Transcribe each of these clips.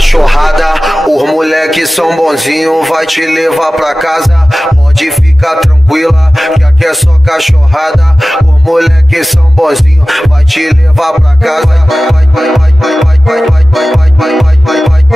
cachorrada. Os moleques são bonzinhos, vai te levar pra casa. Pode ficar tranquila, que aqui é só cachorrada. Os moleques são bonzinhos, vai te levar pra casa. Vai, vai, vai, vai, vai, vai, vai, vai, vai, vai, vai,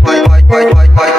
vai, vai, vai, vai.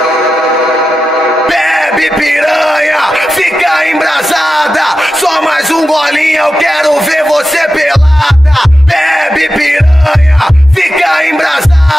Bebe piranha, fica embrasada. Só mais um golinho, eu quero ver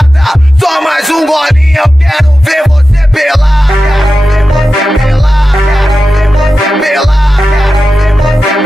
embrasada. Só mais um golinho, eu quero ver você pelada. Quero ver você pelada. Quero ver você pelada. Quero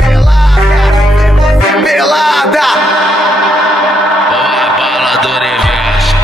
pelada. Quero ver você pelada. Ó a bala do universo.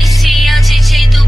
Esse é o DJ do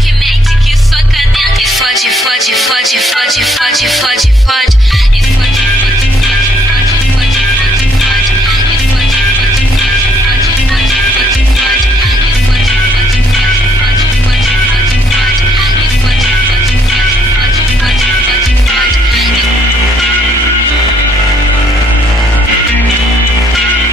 que mete que soca dentro e fode, fode, fode, fode, fode, fode, fode,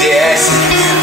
ZS,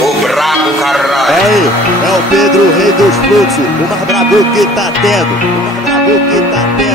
o brabo caralho. Aí, é o Pedro, rei dos fluxos, o mais brabo que tá tendo, o mais brabo que tá tendo.